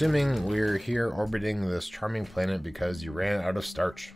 assuming we're here orbiting this charming planet because you ran out of starch.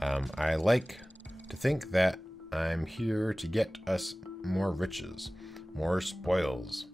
Um, I like to think that I'm here to get us more riches, more spoils.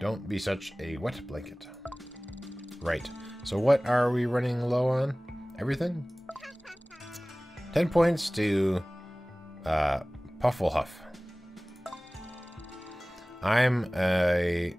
Don't be such a wet blanket. Right. So what are we running low on? Everything? 10 points to uh, Pufflehuff. I'm a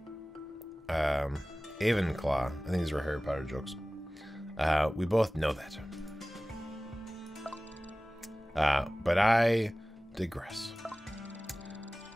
um, Avenclaw. I think these were Harry Potter jokes. Uh, we both know that. Uh, but I digress.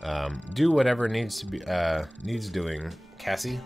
Um, do whatever needs to be uh, needs doing, Cassie.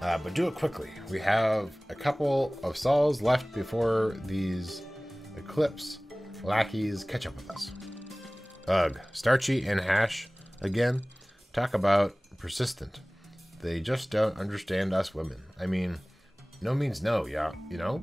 Uh, but do it quickly. We have a couple of sols left before these Eclipse lackeys catch up with us. Ugh. Starchy and Hash, again, talk about persistent. They just don't understand us women. I mean, no means no, yeah, you know?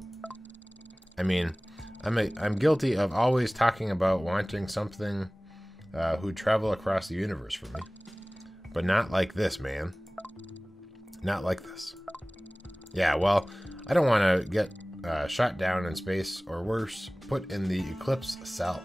I mean, I'm, a, I'm guilty of always talking about wanting something uh, who travel across the universe for me. But not like this, man. Not like this. Yeah, well, I don't want to get uh, shot down in space, or worse, put in the Eclipse cell.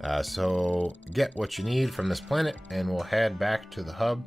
Uh, so get what you need from this planet, and we'll head back to the hub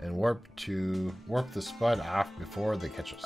and warp to warp the Spud off before they catch us.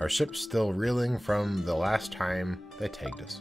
Our ship's still reeling from the last time they tagged us.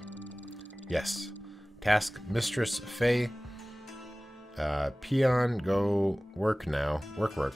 Yes. Task Mistress Faye. Uh, Peon, go work now. Work, work.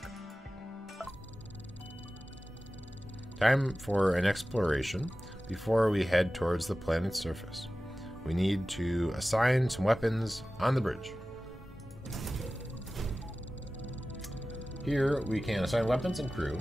Time for an exploration before we head towards the planet's surface. We need to assign some weapons on the bridge. Here, we can assign weapons and crew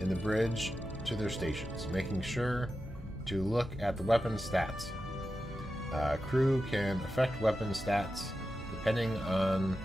in the bridge to their stations, making sure to look at the weapon stats. Uh, crew can affect weapon stats depending on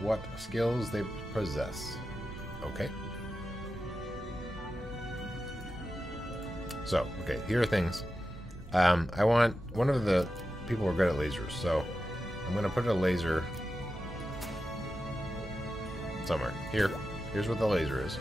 what skills they possess. Okay. So, okay, here are things. Um, I want one of the people who are good at lasers, so I'm going to put a laser somewhere. Here. Here's what the laser is.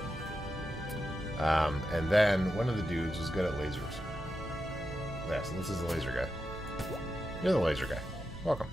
Um, and then one of the dudes is good at lasers. Yeah, so this is the laser guy. You're the laser guy. Welcome.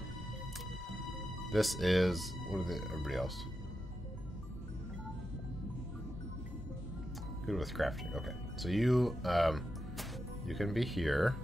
This is... What are the... Everybody else? Good with crafting. Okay. So you, um... You can be here.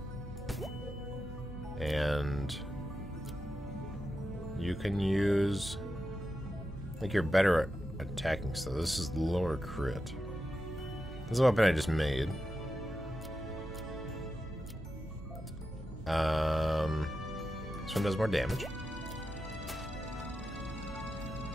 And... You can use... I think you're better at attacking stuff. This is lower crit. This is weapon I just made. Um, this one does more damage.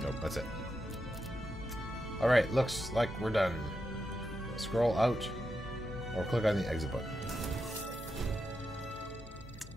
Nope, that's it. Alright, looks like we're done. Scroll out or click on the exit button.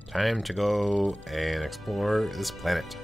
Time to go and explore this planet.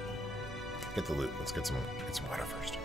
Get the loot. Let's get some get some water first.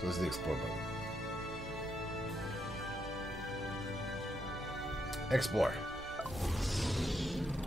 So is the explore button. Explore.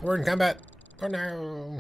We're in combat. Oh no.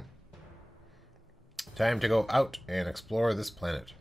Time to go out and explore this planet.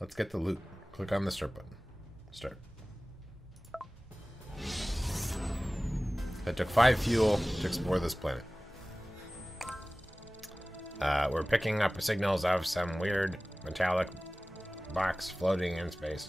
Let's get the loot. Click on the start button. Start. That took five fuel to explore this planet. Uh, we're picking up signals of some weird metallic box floating in space.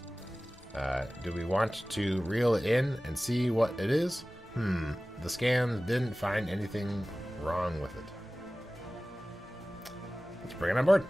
Uh, do we want to reel it in and see what it is? Hmm, the scans didn't find anything wrong with it. Let's bring it on board.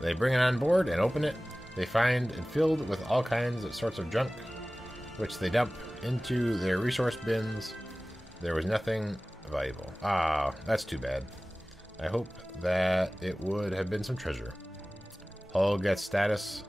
They bring it on board and open it. They find it filled with all kinds of sorts of junk, which they dump into their resource bins. There was nothing valuable. Ah, that's too bad. I hope that it would have been some treasure. Hull get status.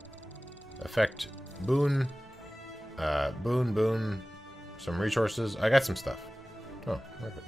Effect boon. Uh, boon, boon. Some resources. I got some stuff. Oh, okay.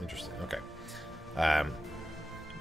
Interesting. Okay. Um,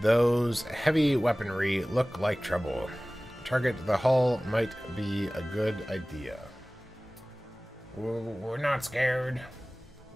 those heavy weaponry look like trouble. Target the hull might be a good idea. We're not scared.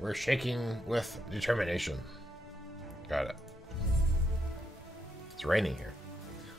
We're shaking with determination. Got it. It's raining here.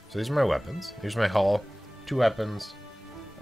So these are my weapons. Here's my hull. Two weapons.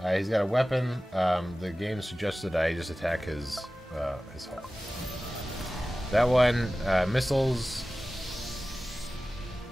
Uh, he's got a weapon. Um, the game suggested I just attack his uh, his hull. That one, uh, missiles.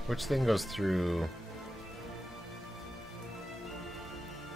Which thing goes through?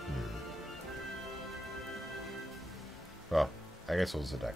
Hmm. Well, I guess we'll just attack.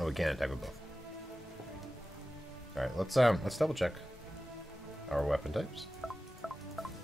Oh, we can't attack with both. All right, let's um, let's double check our weapon types.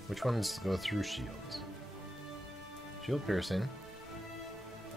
Which ones go through shields? Shield piercing.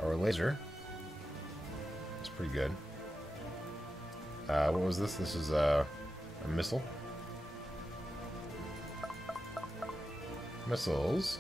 Our laser. It's pretty good. Uh, what was this? This is uh, a missile. Missiles.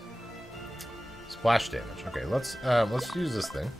Splash damage. Okay, let's uh, let's use this thing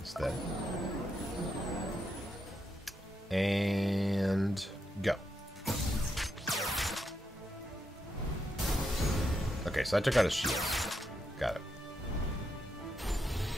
instead. And go. Okay, so I took out his shield. Got it.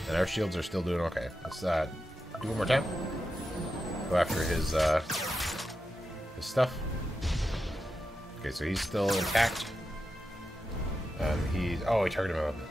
And our shields are still doing okay. Let's uh, do one more time. Go after his uh, his stuff. Okay, so he's still intact. Um, he oh, he targeted weapon.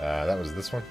Uh, that was this one.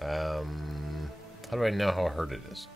Um, how do I know how hurt it is?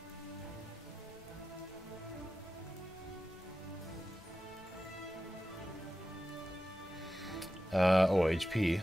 Uh, oh, HP.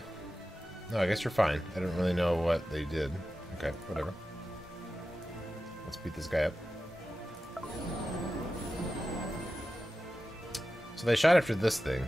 No, I guess you're fine. I don't really know what they did. Okay, whatever. Let's beat this guy up. So they shot after this thing.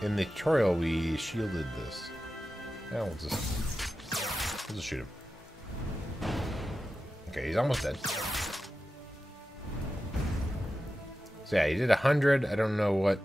In the tutorial, we shielded this. Yeah, we'll just... We'll just shoot him. Okay, he's almost dead. So yeah, he did 100. I don't know what...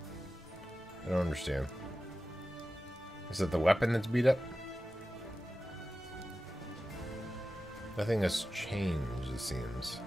I don't understand. Is it the weapon that's beat up? Nothing has changed, it seems.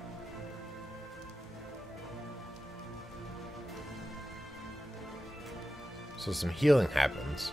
So some healing happens.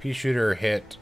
Pea shooter hit.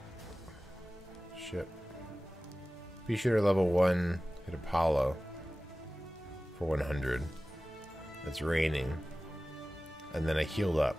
Pea shooter level 1 hit Apollo for 100. It's raining. And then I healed up.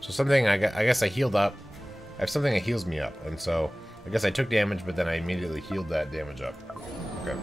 So something, I, I guess I healed up. I have something that heals me up. And so I guess I took damage, but then I immediately healed that damage up. Okay.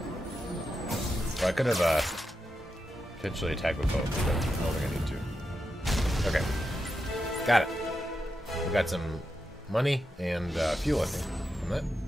So I could have uh, potentially attacked with both, but I don't think I need to. Okay. Got it. We got some money and uh, fuel, I think, from that.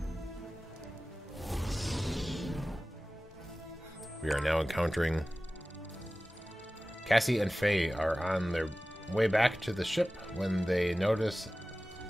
We are now encountering... Cassie and Faye are on their way back to the ship when they notice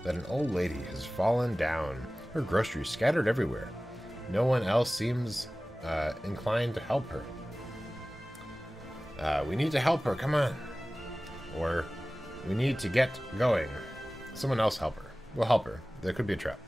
that an old lady has fallen down. Her groceries scattered everywhere. No one else seems uh, inclined to help her. Uh, we need to help her, come on. Or, we need to get going. Someone else help her. We'll help her. There could be a trap.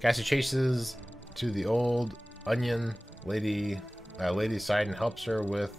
Cassie chases to the old onion lady uh, lady's side and helps her with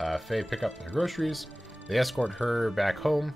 uh, Faye pick up her groceries. They escort her back home,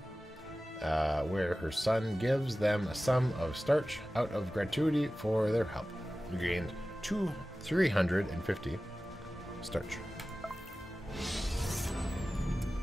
uh, where her son gives them a sum of starch out of gratuity for their help. We gained two, 350 starch.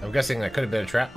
I'm guessing that could have been a trap.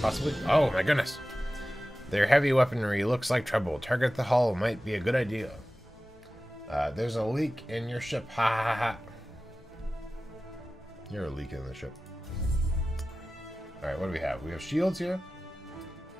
Possibly. Oh my goodness. Their heavy weaponry looks like trouble. Target the hull might be a good idea. Uh, there's a leak in your ship. Ha ha ha. You're a leak in the ship. Alright, what do we have? We have shields here.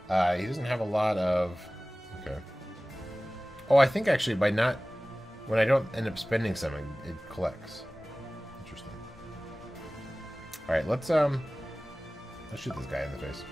Uh, he doesn't have a lot of... Okay. Oh, I think actually by not... When I don't end up spending something, it collects. Interesting. Alright, let's, um... Let's shoot this guy in the face.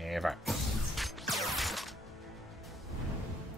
And fire.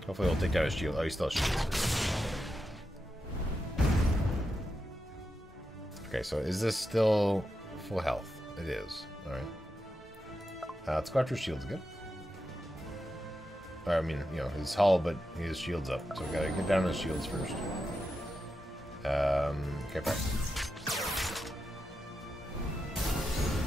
Hopefully he'll take out his shield. Oh, he still. Okay, so is this still full health? It is. Alright. Uh, let's go shields again. I mean, you know, his hull, but his shields up. So we gotta get down to his shields first. Um, okay, fine.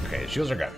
Okay, shields are gone.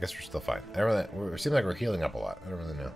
Guess we're still fine. I don't really, we seem like we're healing up a lot. I don't really know.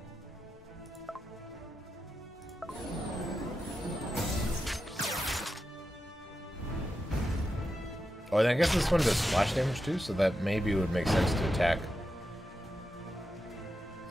Oh, and I guess this one does splash damage too, so that maybe would make sense to attack.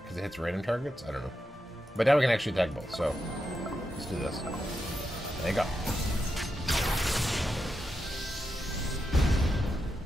Because it hits random targets? I don't know. But now we can actually attack both, so let's do this. There you go.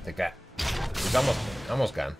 Take that. He's almost almost gone.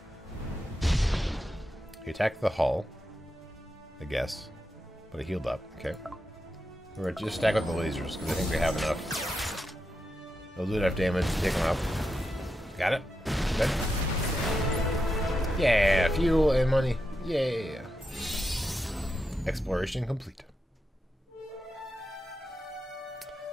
He attacked the hull, I guess, but he healed up. Okay. We're just stack with the lasers because I think we have enough. They'll do enough damage to take them out. Got it. Good. Yeah, fuel and money. Yeah. Exploration complete.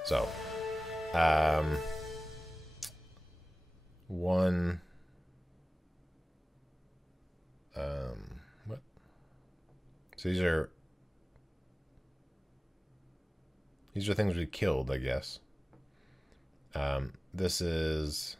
So, um, one, um? So these are, these are things we killed, I guess. Um, this is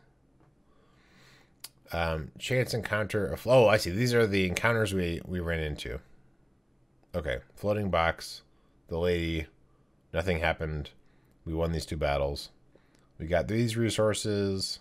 um, chance encounter. Of, oh, I see. These are the encounters we we ran into. Okay, floating box, the lady, nothing happened. We won these two battles. We got these resources.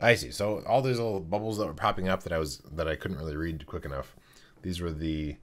I see. So all these little bubbles that were popping up that I was that I couldn't really read quick enough. These were the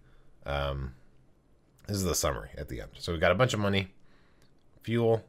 um this is the summary at the end. So we got a bunch of money, fuel,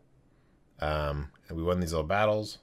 um, and we won these little battles.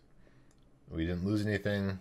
We didn't lose anything.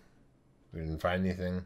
We didn't find anything.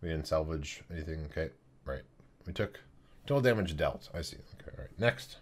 We didn't salvage anything. Okay, right. We took total damage dealt. I see. Okay, all right. Next.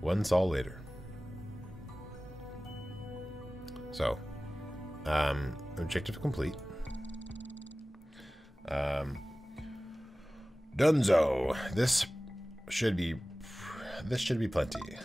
One Sol later. So, um, objective complete. Um, Dunzo. This should be this should be plenty.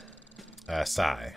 Uh, sigh.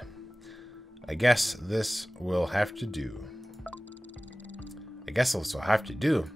I guess this will have to do. I guess this will have to do.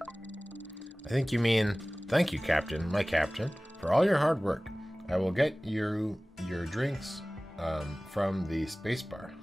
I think you mean, thank you, Captain, my Captain, for all your hard work. I will get you your drinks um, from the space bar.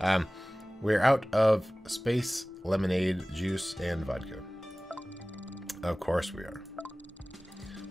Um, we're out of space lemonade, juice, and vodka. Of course we are.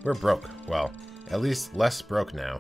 We're broke. Well, at least less broke now.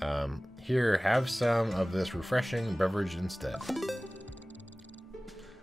Um, here, have some of this refreshing beverage instead.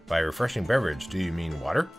By refreshing beverage, do you mean water?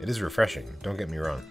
It is refreshing, don't get me wrong.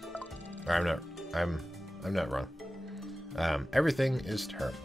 I'm not, I'm, I'm not wrong. Um, everything is terrible.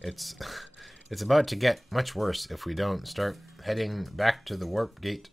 It's, it's about to get much worse if we don't start heading back to the warp gate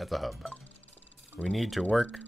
at the hub. We need to work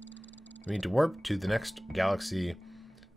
we need to warp to the next galaxy,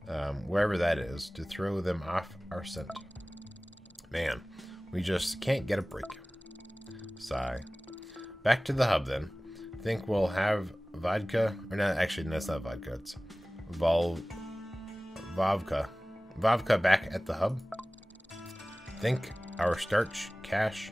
um, wherever that is, to throw them off our scent. Man, we just can't get a break. Sigh. Back to the hub, then. Think we'll have vodka, or not, actually, that's not vodka, it's Vol... Vovka. Vovka back at the hub. Think our starch cache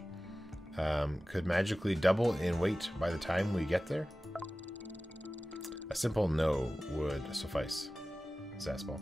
um, could magically double in weight by the time we get there? Simple no would suffice. Sassball.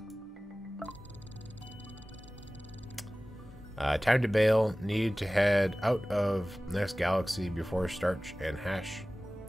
Uh, time to bail. Need to head out of next galaxy before Starch and Hash,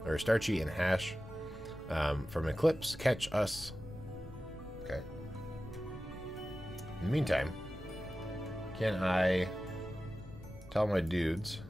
or Starchy and Hash um, from Eclipse catch us. Okay. In the meantime, can I tell my dudes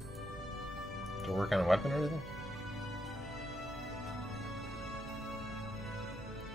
to work on a weapon or anything?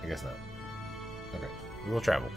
I guess not. Okay. We will travel.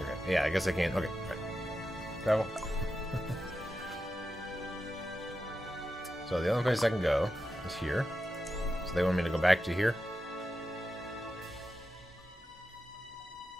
Okay. Yeah, I guess I can. Okay. Right. Travel. so the only place I can go is here. So they want me to go back to here.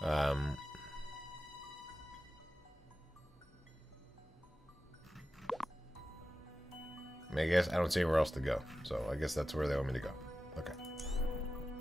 Um, I guess I don't see anywhere else to go. So I guess that's where they want me to go. Okay.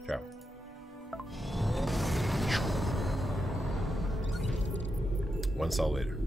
Ciao. One Sol later.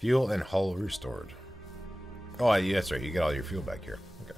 Fuel and hull restored. Oh, yeah, that's right. You get all your fuel back here. Okay.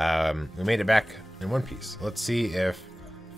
Um, we made it back in one piece. Let's see if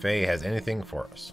Faye has anything for us.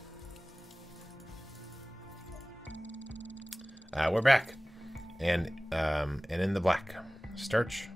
Uh, we're back, and um, and in the black, starch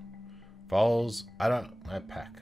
falls out of my pack.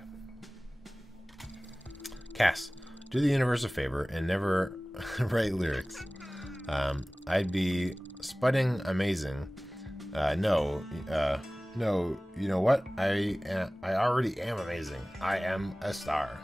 Cass, do the universe a favor and never write lyrics. Um, I'd be spudding amazing. Uh, no, uh, no. You know what? I uh, I already am amazing. I am a star.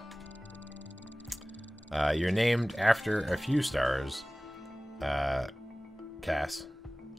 Uh, you're named after a few stars, uh, Cass,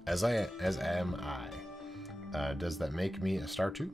as I as am I. Uh, does that make me a star too?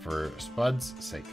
For Spud's sake.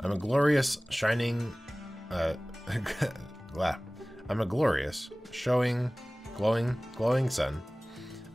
I'm a glorious, shining, uh, I'm a glorious, showing, glowing, glowing sun.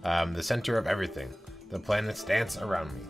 Um, the center of everything. The planets dance around me.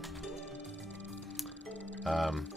Um,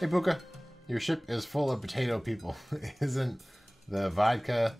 hey, Puka. Your ship is full of potato people. Isn't the vodka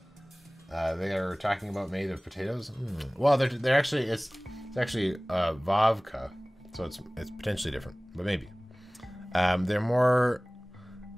uh, they are talking about made of potatoes? Mm. Well, they're, they're actually, it's, it's actually uh, vodka. So it's, it's potentially different, but maybe. Um, they're more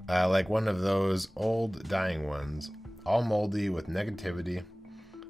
uh, like one of those old dying ones, all moldy with negativity,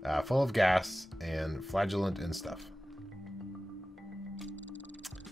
uh, full of gas and flagellant and stuff.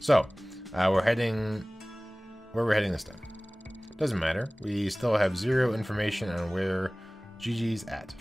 So, uh, we're heading where we're heading this time. Doesn't matter. We still have zero information on where Gigi's at.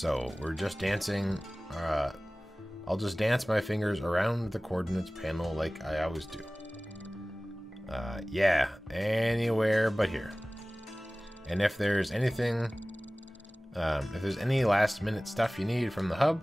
So we're just dancing. Uh, I'll just dance my fingers around the coordinates panel like I always do. Uh, yeah, anywhere but here. And if there's anything, um, if there's any last minute stuff you need from the hub,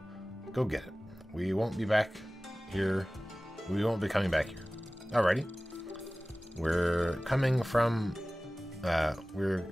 go get it. We won't be back here. We won't be coming back here. Alrighty. We're coming from, uh, we're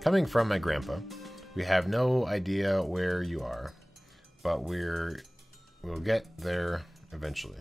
coming from my grandpa. We have no idea where you are, but we're, we'll get there eventually.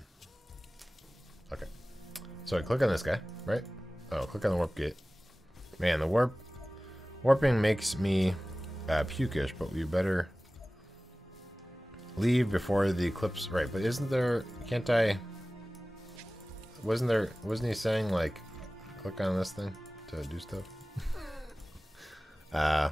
Okay. So I click on this guy, right? Oh, click on the warp gate. Man, the warp warping makes me uh, pukish, but we better leave before the eclipse. Right, but isn't there? Can't I? Wasn't there? Wasn't he saying like, click on this thing to do stuff? uh,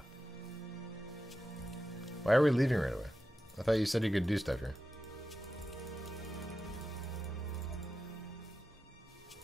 why are we leaving right away? I thought you said you could do stuff here.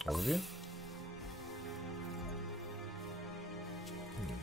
Overview? Hmm.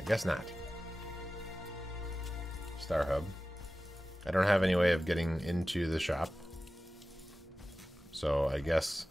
I guess not. Star Hub. I don't have any way of getting into the shop. So I guess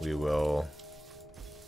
we will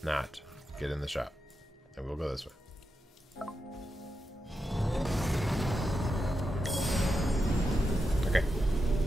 not get in the shop. And we'll go this way.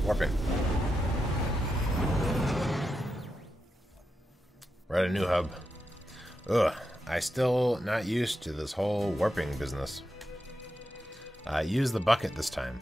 Warp in. We're at a new hub. Ugh, I still not used to this whole warping business. Uh, use the bucket this time.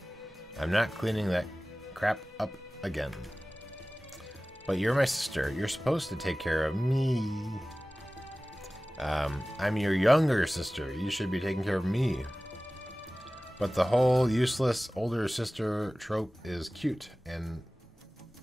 I'm not cleaning that crap up again. But you're my sister. You're supposed to take care of me. Um, I'm your younger sister. You should be taking care of me. But the whole useless older sister trope is cute, and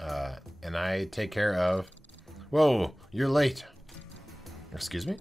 uh, and I take care of Whoa, you're late. Excuse me?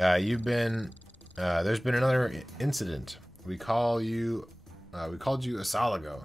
Uh, you've been... Uh, there's been another incident. We call you... Uh, we called you Asalago.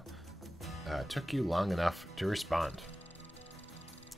Uh, took you long enough to respond.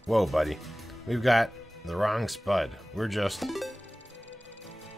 Whoa, buddy. We've got the wrong Spud. We're just...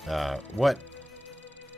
Uh, what...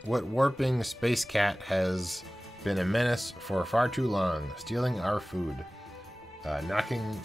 What warping space cat has been a menace for far too long, stealing our food, uh, knocking,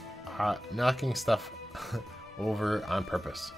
knocking stuff over on purpose.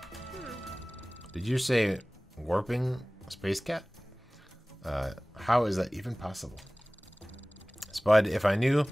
Did you say warping space cat? Uh, how is that even possible? Spud, if I knew,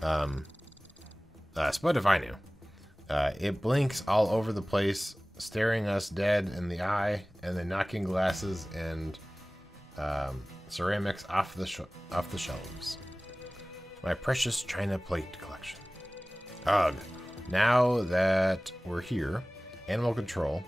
um, uh, Spud, if I knew, uh, it blinks all over the place, staring us dead in the eye, and then knocking glasses and um, ceramics off the off the shelves. My precious china plate collection. Ugh. Now that we're here, animal control,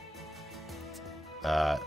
uh,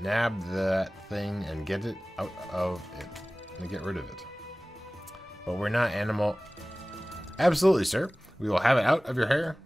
nab that thing and get it out of it. And get rid of it. But we're not animal... Absolutely, sir. We will have it out of your hair.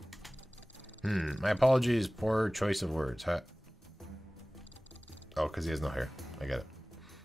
Hmm, my apologies. Poor choice of words. Huh? Oh, because he has no hair. I get it.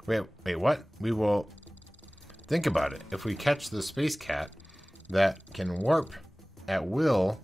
Wait, wait, what? We will... Think about it. If we catch the space cat that can warp at will,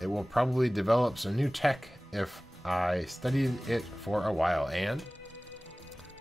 it will probably develop some new tech if I studied it for a while, and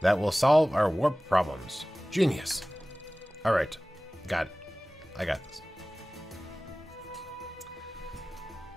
that will solve our warp problems. Genius. All right. Got it. I got this.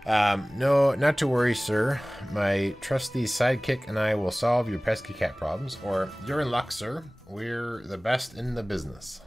Um, no, not to worry, sir. My trusty sidekick and I will solve your pesky cat problems. Or, you're in luck, sir. We're the best in the business.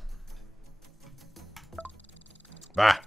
Bah!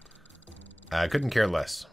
I couldn't care less.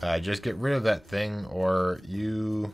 Uh, just get rid of that thing, or you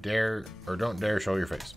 dare, or don't dare show your face.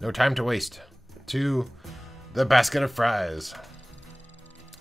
No time to waste. To the basket of fries.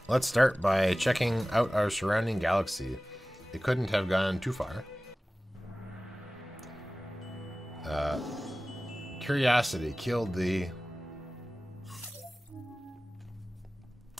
Let's start by checking out our surrounding galaxy. It couldn't have gone too far. Uh, curiosity killed the...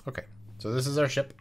Okay, so this is our ship.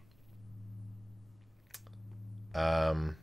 Um,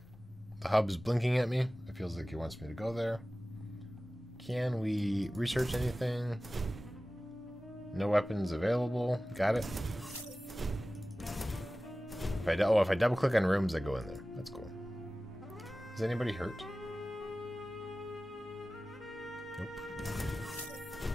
the hub's blinking at me. It feels like he wants me to go there. Can we research anything? No weapons available. Got it. If I oh, if I double click on rooms, I go in there. That's cool. Is anybody hurt? Nope.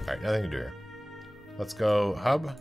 Alright, nothing to do here. Let's go hub.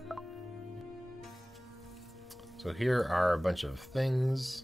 So here are a bunch of things.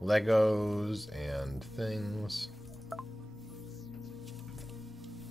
Legos and things.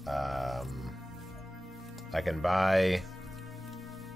Um, I can buy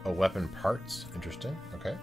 a weapon parts. Interesting. Okay.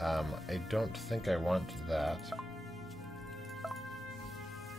Um, I don't think I want that.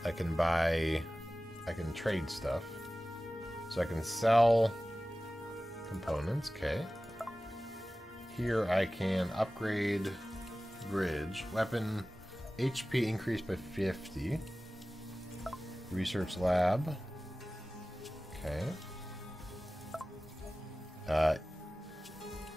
I can buy... I can trade stuff. So I can sell components, okay. Here I can upgrade bridge. Weapon HP increased by 50. Research lab. Okay. Uh,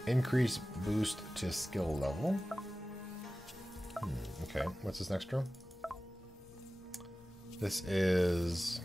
Increase boost to skill level. Hmm, okay, what's this next room? This is...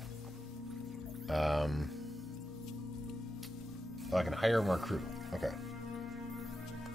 Um... Oh, I can hire more crew. Okay.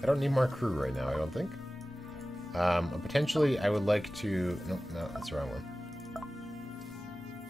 I don't need more crew right now, I don't think. Um, potentially, I would like to... No, no, that's the wrong one.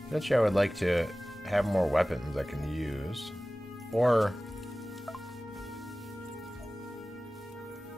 Potentially, I would like to have more weapons I can use. Or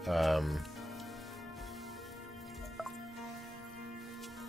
Um,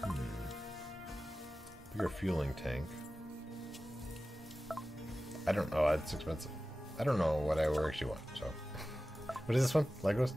hmm. Bigger fueling tank. I don't know. It's expensive. I don't know what I actually want. So, what is this one? Legos.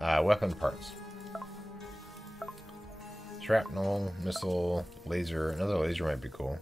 Uh, weapon parts. Shrapnel, missile, laser. Another laser might be cool.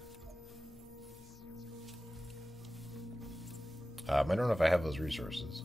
Um, I don't know if I have those resources.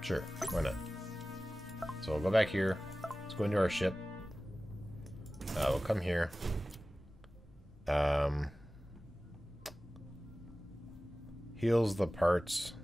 Sure, why not? So we'll go back here. Let's go into our ship. Uh, we'll come here. Um, heals the parts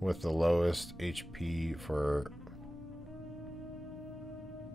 with the lowest HP for...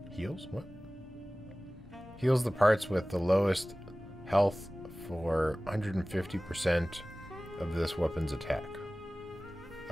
Heals? What? Heals the parts with the lowest health for 150% of this weapon's attack.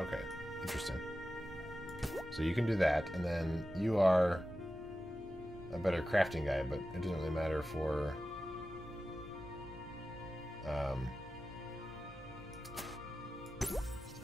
Okay, interesting. So you can do that, and then you are a better crafting guy, but it doesn't really matter for... Um,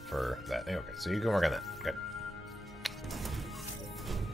for that. Okay, so you can work on that. Good.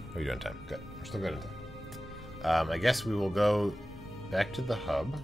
How are you doing time? Good. We're still good in time. Um, I guess we will go back to the hub.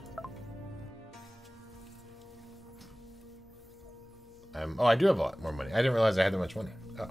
Um, oh, I do have a lot more money. I didn't realize I had that much money. Oh.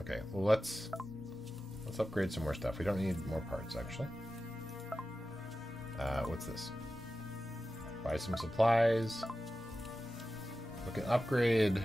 Okay, well let's let's upgrade some more stuff. We don't need more parts actually. Uh, what's this? Buy some supplies. We can upgrade.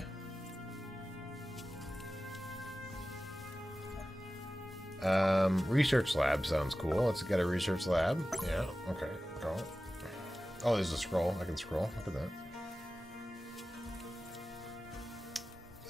Um, research lab sounds cool. Let's get a research lab. Yeah, okay, go. Oh, there's a scroll. I can scroll. Look at that.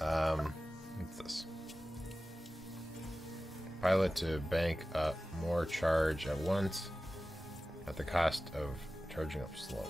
Um, let's this? Pilot to bank up more charge at once at the cost of charging up slower.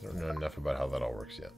I don't know enough about how that all works yet.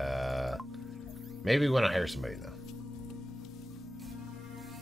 uh, maybe we want to hire somebody now.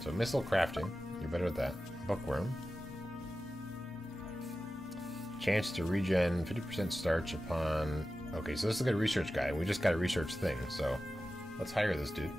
So missile crafting, you're better at that. Bookworm. Chance to regen 50% starch upon... Okay, so this is a good research guy. We just got a research thing, so let's hire this dude.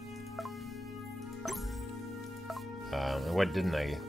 Um, and what didn't I...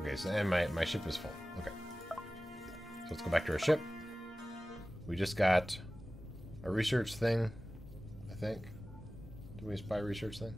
Okay, so and my, my ship is full. Okay. So let's go back to our ship. We just got a research thing, I think. Did we spy research thing?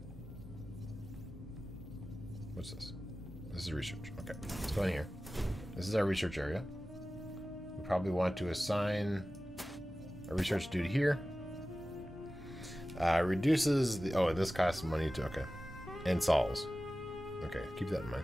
What's this? This is research. Okay, let's go in here. This is our research area. Probably want to assign a research dude here. Uh, reduces the... Oh, this costs money to... Okay. And solves. Okay, keep that in mind.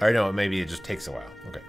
Or no, maybe it just takes a while. Okay.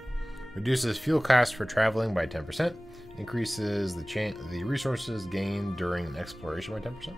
Reduces fuel cost for traveling by 10%. Increases the chain, the resources gained during an exploration by 10%.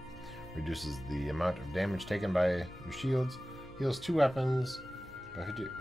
Reduces the amount of damage taken by your shields. Heals two weapons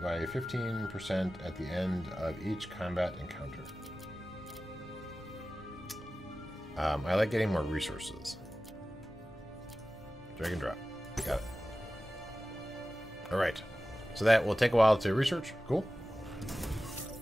by 15% at the end of each combat encounter. Um, I like getting more resources. Drag and drop. Got it. Alright. So that will take a while to research. Cool.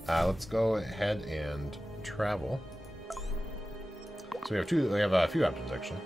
Uh, let's go ahead and travel. So we have two, we have a few options actually.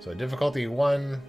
So difficulty one,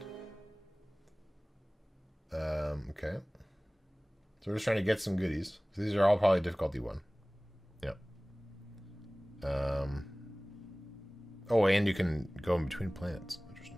okay. So we're just trying to get some goodies. So these are all probably difficulty one. Yeah. Um. Oh, and you can go in between planets. Interesting.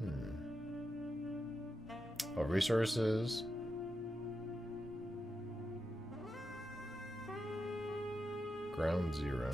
Hmm. Oh, resources. Ground zero.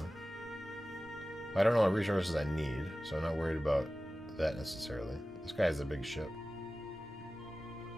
I don't know what resources I need, so I'm not worried about that necessarily. This guy has a big ship.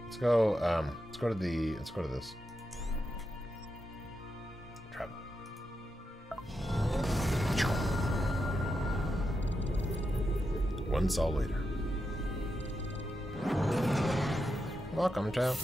Let's go, um, let's go to the, let's go to this. Travel. One Sol later. Welcome to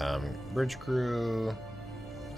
Um, bridge crew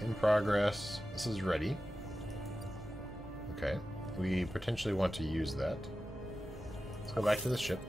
in progress. This is ready. Okay. We potentially want to use that. Let's go back to the ship.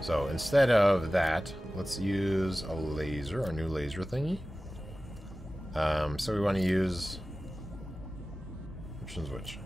So instead of that, let's use a laser, our new laser thingy. Um, so we want to use... Which one's which?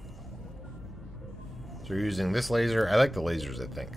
So we're using this laser. I like the lasers, I think.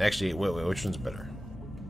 Actually, wait, wait, which one's better?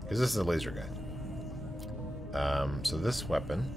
Because this is a laser guy. Um, so this weapon...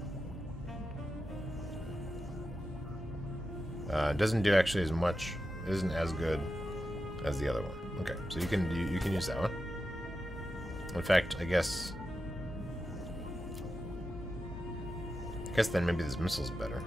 Uh, doesn't do actually as much, isn't as good as the other one. Okay, so you can you, you can use that one. In fact, I guess I guess then maybe this missile's better.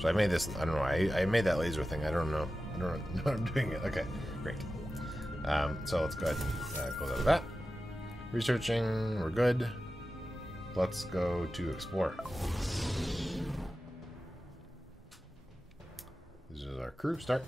So I made this, I don't know, I, I made that laser thing, I don't know. I don't know I'm doing it. Okay, great. Um, so let's go ahead and uh, close out of that. Researching, we're good. Let's go to explore. Is our crew. Start.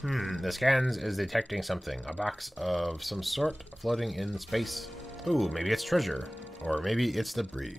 Hmm, the scans is detecting something. A box of some sort floating in space. Ooh, maybe it's treasure. Or maybe it's debris.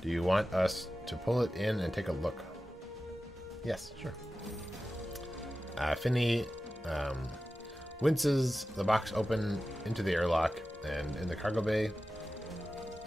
Do you want us to pull it in and take a look? Yes, sure. Uh, Finny um, winces the box open into the airlock and in the cargo bay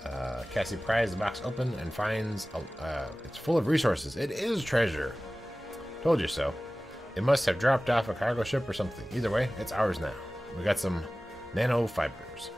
uh, Cassie pries the box open and finds a, uh, it's full of resources. It is treasure. Told you so. It must have dropped off a cargo ship or something. Either way, it's ours now. We got some nanofibers.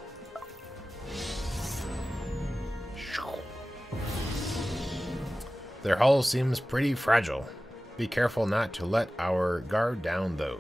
Their hull seems pretty fragile. Be careful not to let our guard down, though.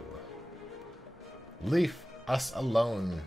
Leave us alone.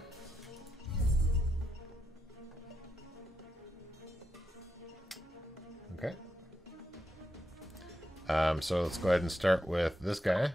Um, so let's go ahead and start with this guy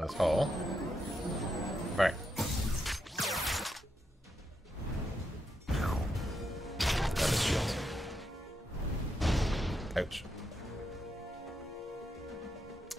his hull. Alright. That is shield. Ouch.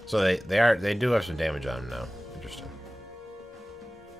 So they they are they do have some damage on him now. Interesting.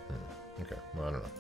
Hmm. Okay. Well, I don't know.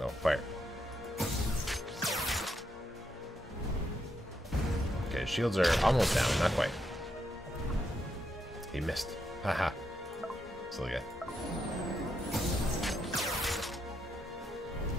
Oh, fire. Okay, shields are almost down, not quite. He missed. Haha. Silly guy.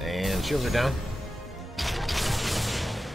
And shields are down.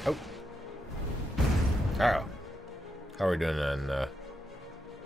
Oh. Oh. How are we doing on, uh,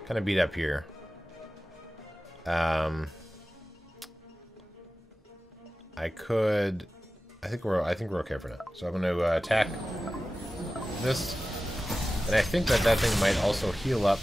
kind of beat up here. Um, I could, I think we're, I think we're okay for now. So I'm going to uh, attack this, and I think that that thing might also heal up.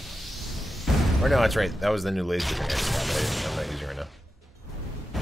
Or no, that's right. That was the new laser thing I just got I'm not using right now.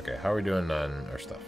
Okay, how are we doing on our stuff?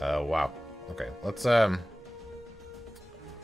Uh, wow. Okay, let's, um...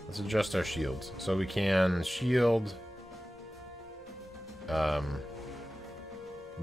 Let's adjust our shields. So we can shield... Um...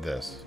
This.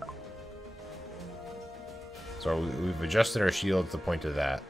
So we've adjusted our shield to point to that.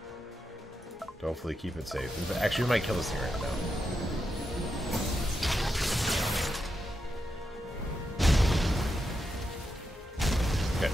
To hopefully keep it safe. Actually, we might kill this thing right now. Good.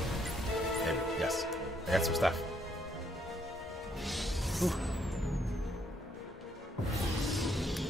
Maybe. Yes. I got some stuff. Whew.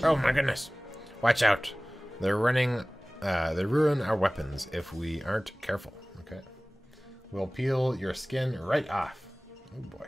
Oh my goodness. Watch out. They're running... Uh, they ruin our weapons if we aren't careful. Okay. We'll peel your skin right off. Oh boy.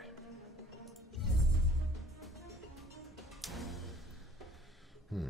Hmm.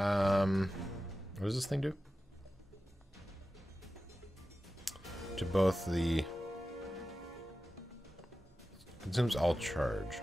Um, what does this thing do? To both the... Consumes all charge.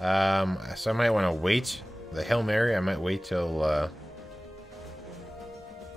Um, so I might want to wait. The Hail Mary, I might wait till uh,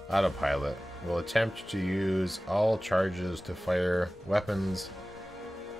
autopilot. Will attempt to use all charges to fire weapons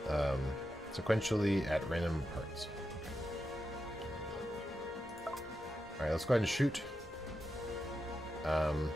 um, sequentially at random parts. Alright, let's go ahead and shoot. Um,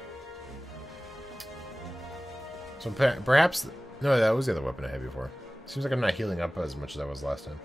so per perhaps... No, that was the other weapon I had before. Seems like I'm not healing up as much as I was last time.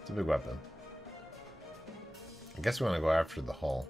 It's a big weapon. I guess we want to go after the hull.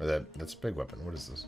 Or that that's a big weapon. What is this?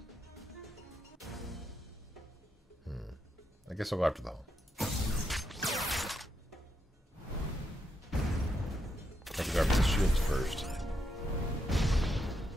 Guess I'll go after the hull. I have to go the shields first.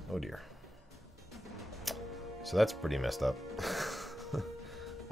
Oh dear. So that's pretty messed up.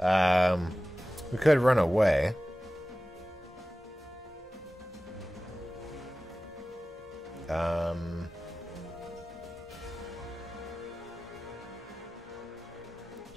um, we could run away. Um,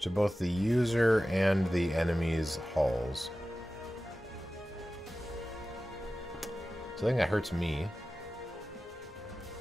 to both the user and the enemy's hulls. So I think that hurts me.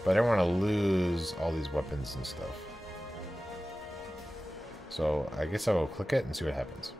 But I don't want to lose all these weapons and stuff. So I guess I will click it and see what happens.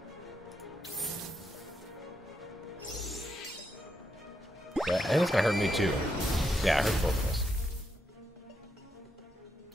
I think it's gonna hurt me too. Yeah, it hurts both of us.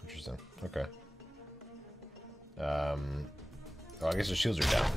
Interesting. Okay. Um. Oh, I guess the shields are down.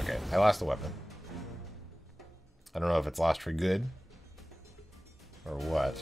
Okay, I lost the weapon. I don't know if it's lost for good or what.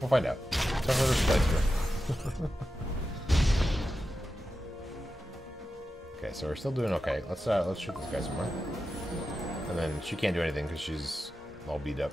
We'll find out. Time for this playthrough. okay, so we're still doing okay. Let's uh, let's shoot this guy some more. And then she can't do anything because she's all beat up.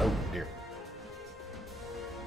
Oh dear.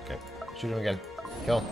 Okay, shoot him again. Kill.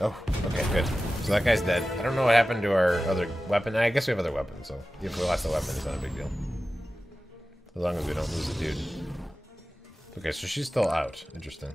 Oh, okay, good. So that guy's dead. I don't know what happened to our other weapon. I guess we have other weapons, so if we lost the weapon, it's not a big deal. As long as we don't lose the dude. Okay, so she's still out. Interesting.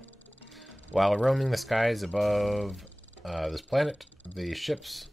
While roaming the skies above uh, this planet, the ships,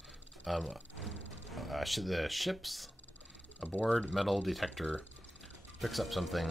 um, uh, sh the ships aboard metal detector picks up something,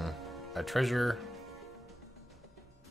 a treasure,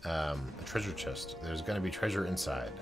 um, a treasure chest. There's going to be treasure inside.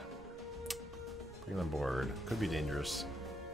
Bring it on board. Could be dangerous.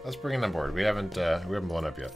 Let's bring it on board. We haven't uh, we haven't blown up yet.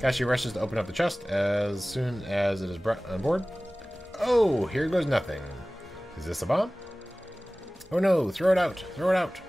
Kashi rushes to open up the chest as soon as it is brought on board. Oh, here goes nothing. Is this a bomb? Oh no, throw it out, throw it out.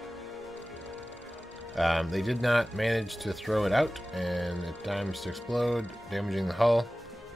Um, they did not manage to throw it out, and it times to explode, damaging the hull.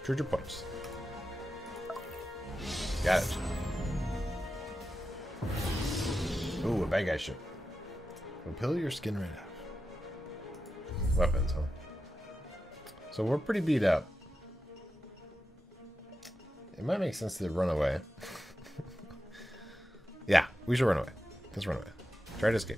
Treasure points. Got it. Ooh, a bad guy ship. Will peel your skin right off. Weapons, huh? So we're pretty beat up. It might make sense to run away. yeah, we should run away. Let's run away. Try to escape.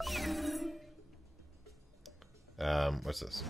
Um, what's this?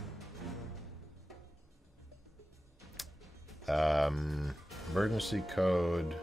Um, emergency code.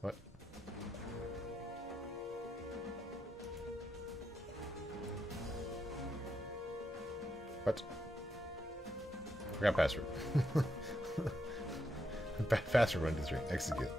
What? What? Forgot password. Password one, two, three. Execute.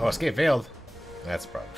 Oh, escape failed. That's a problem.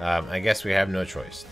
Um, I guess we have no choice.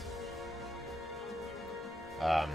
Um,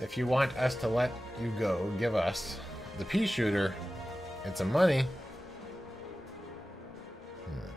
if you want us to let you go, give us the pea shooter and some money. Hmm.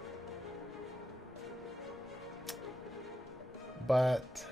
But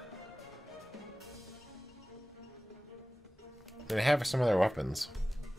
I have some other weapons,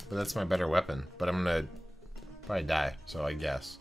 but that's my better weapon. But I'm gonna probably die, so I guess.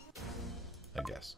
I guess.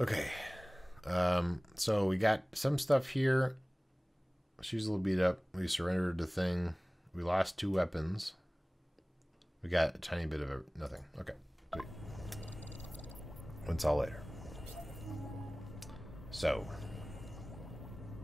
Okay. Um, so we got some stuff here. She's a little beat up. We surrendered the thing. We lost two weapons. We got a tiny bit of a, nothing. Okay. Sweet. It's all later. So.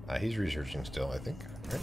Uh, he's researching still, I think. Right?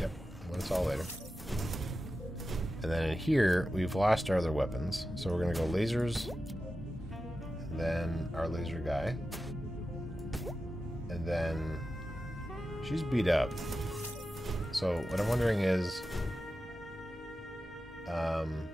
Yep. When It's all later. And then in here, we've lost our other weapons. So we're going to go lasers. Then our laser guy. And then she's beat up. So what I'm wondering is um,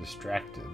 distracted.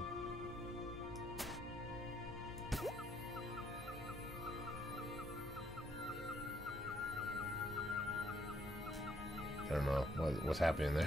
What, what's happening there.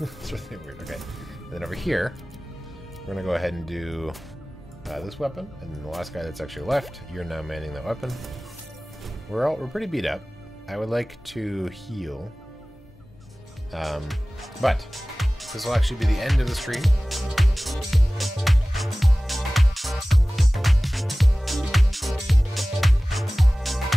it's really weird. Okay. Then over here, we're going to go ahead and do uh, this weapon. And then the last guy that's actually left, you're now manning that weapon. We're, all, we're pretty beat up. I would like to heal. Um, but this will actually be the end of the stream.